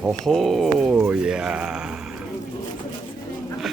오호, 이야.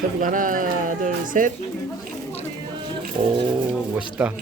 저보고 하나 둘 셋. 오, 멋있다.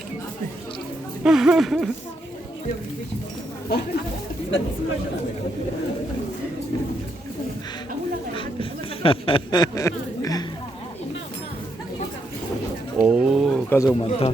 오, 가족 많다.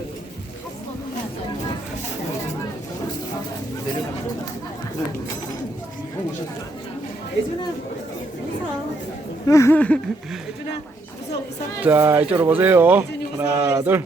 자, 이쪽으로 보세요. 하나, 둘.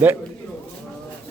네.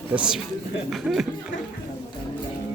됐습니다.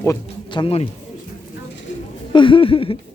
옷 장모님.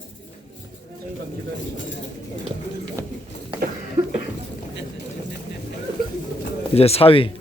이제 4위.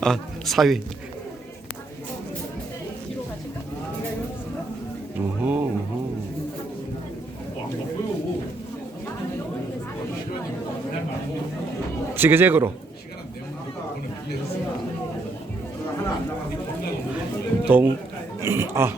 아, 4위. 오호, 오호. 지그재그로. 동, 아.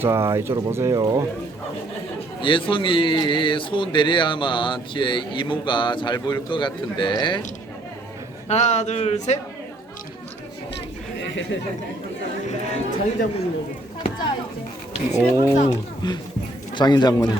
자, 이쪽으로 보세요. 예성이 손 내려야만 뒤에 이모가 잘 보일 것 같은데 하나 둘 셋. 장인 장모님. 오, 장인 장모님.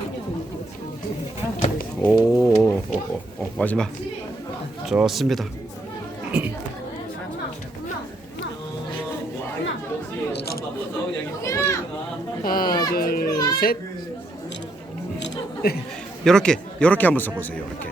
오, 오, 오, 오, 마지막. 좋습니다. 하나 둘 셋. 이렇게, 이렇게 한번 써보세요. 이렇게,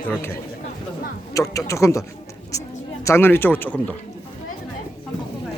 이렇게. 조, 조, 조금 더. 장난 이쪽으로 조금 더.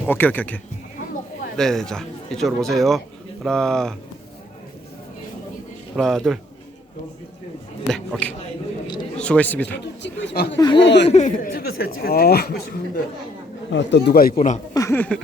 오케이, 오케이, 오케이. 네, 자, 이쪽으로 보세요. 하나, 하나, 둘. 네, 오케이. 수고했습니다. 찍으세요 찍으세요. 아, 아, 또 누가 있구나.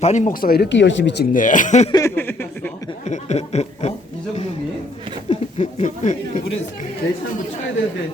담임 목사가 이렇게 열심히 찍네. 이정용이? 우리 내 차를 못 쳐야 되는데.